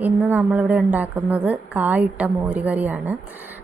ഇന്ന് നമ്മളിവിടെ ഉണ്ടാക്കുന്നത് കായിട്ട മോരുകറിയാണ്.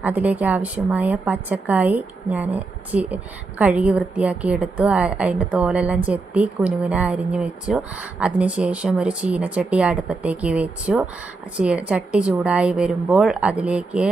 അതിലേക്ക് ആവശ്യമായ പച്ചക്കായി ഞാൻ ചി കഴുകി വൃത്തിയാക്കി എടുത്തു. അതിന്റെ തോലെല്ലാം ചെത്തി കുനുകുന അരിഞ്ഞു വെച്ചു. അതിനുശേഷം ഒരു ചീനച്ചട്ടി അടുപ്പത്തേക്ക് വെച്ചു. ചട്ടി ചൂടായി വരുമ്പോൾ അതിലേക്ക്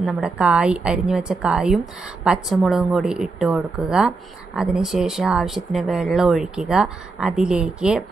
നമ്മുടെ കായ് അരിഞ്ഞു വെച്ച കായും പച്ചമുളകും കൂടി ഇട്ട് കൊടുക്കുക. അതിനുശേഷം ആവശ്യത്തിന് വെള്ളം ഒഴിക്കുക. അതിലേക്ക്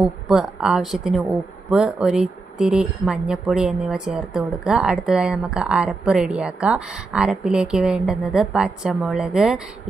ഉപ്പ് ആവശ്യത്തിന് ഉപ്പ് ഒരു ഇത്തിരി മഞ്ഞൾപ്പൊടി എന്നിവ ചേർത്ത് കൊടുക്കുക. അടുത്തതായി നമുക്ക് അരപ്പ് റെഡിയാക്കാം. അരപ്പിലേക്ക് വേണ്ടുന്നത് പച്ചമുളക്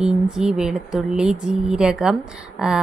ഇഞ്ചി വെളുത്തുള്ളി ജീരകം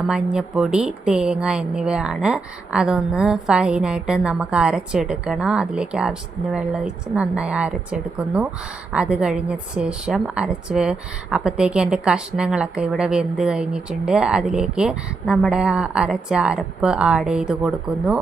മഞ്ഞൾപ്പൊടി തേങ്ങ എന്നിവയാണ്. അതൊന്ന് ഫൈനായിട്ട് നമുക്ക് അരച്ചെടുക്കണം. അതിലേക്ക് ആവശ്യത്തിന് വെള്ളം ഒഴിച്ച് നന്നായി അരച്ചെടുക്കുന്നു. അത് കഴിഞ്ഞ ശേഷം അരച്ച് അപ്പോഴത്തേക്ക് എന്റെ കഷ്ണങ്ങളൊക്കെ ഇവിടെ വെന്ത് കഴിഞ്ഞിട്ടുണ്ട്. അതിലേക്ക് നമ്മുടെ അരച്ച അരപ്പ് ആഡ് ചെയ്ത് കൊടുക്കുന്നു.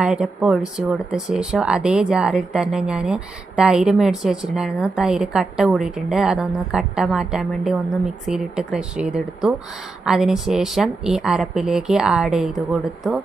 അരപ്പ് ഒഴിച്ചു കൊടുത്ത ശേഷം അതേ ജാറിൽ തന്നെ ഞാൻ തൈര് മേടിച്ച് വെച്ചിട്ടുണ്ടായിരുന്നു. തൈര് കട്ട കൂടിയിട്ടുണ്ട്. അതൊന്ന് കട്ട മാറ്റാൻ വേണ്ടി ഒന്ന് മിക്സിയിലിട്ട് ക്രഷ് ചെയ്തെടുത്തു. അതിനുശേഷം ഈ അരപ്പിലേക്ക് ആഡ് ചെയ്ത് കൊടുത്തു.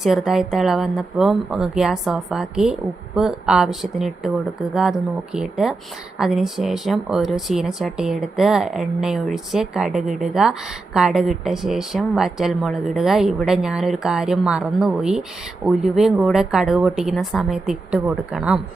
ചെറുതായി തിള വന്നപ്പോൾ ഗ്യാസ് ഓഫാക്കി ഉപ്പ് ആവശ്യത്തിന് ഇട്ട് കൊടുക്കുക. അത് നോക്കിയിട്ട് അതിനുശേഷം ഒരു ചീനച്ചട്ടി എടുത്ത് എണ്ണയൊഴിച്ച് കടുകിടുക. കടുകിട്ട ശേഷം വറ്റൽ മുളകിടുക ഇവിടെ ഞാനൊരു കാര്യം മറന്നുപോയി. ഉലുവയും കൂടെ കടുക് പൊട്ടിക്കുന്ന സമയത്ത് ഇട്ട് കൊടുക്കണം.